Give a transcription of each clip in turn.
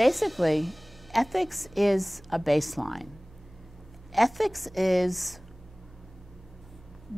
Basically, ethics is a baseline. Ethics is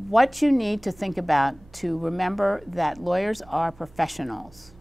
what you need to think about to remember that lawyers are professionals.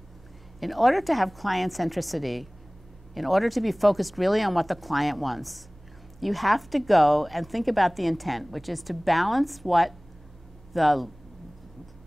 In order to have client centricity, in order to be focused really on what the client wants, you have to go and think about the intent, which is to balance what the,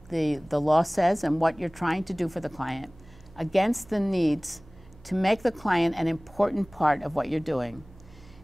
the, the law says and what you're trying to do for the client against the needs to make the client an important part of what you're doing.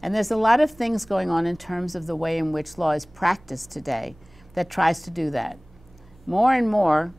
And there's a lot of things going on in terms of the way in which law is practiced today that tries to do that. More and more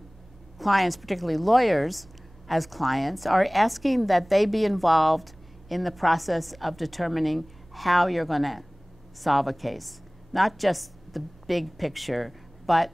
clients, particularly lawyers as clients, are asking that they be involved in the process of determining how you're going to solve a case. Not just the big picture, but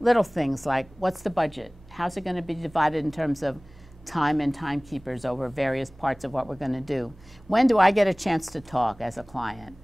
little things like what's the budget? How's it going to be divided in terms of time and timekeepers over various parts of what we're going to do? When do I get a chance to talk as a client?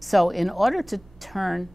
So, in order to turn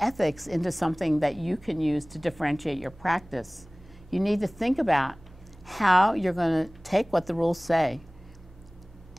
ethics into something that you can use to differentiate your practice, you need to think about how you're going to take what the rules say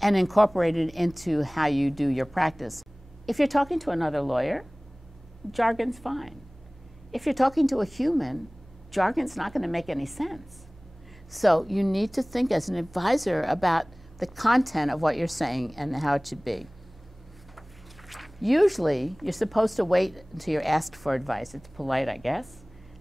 and incorporate it into how you do your practice. If you're talking to another lawyer, jargon's fine. If you're talking to a human, jargon's not going to make any sense. So you need to think as an advisor about the content of what you're saying and how it should be. Usually, you're supposed to wait until you're asked for advice. It's polite, I guess,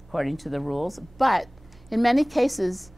according to the rules. But in many cases,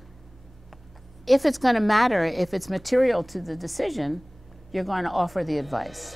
if it's going to matter, if it's material to the decision, you're going to offer the advice.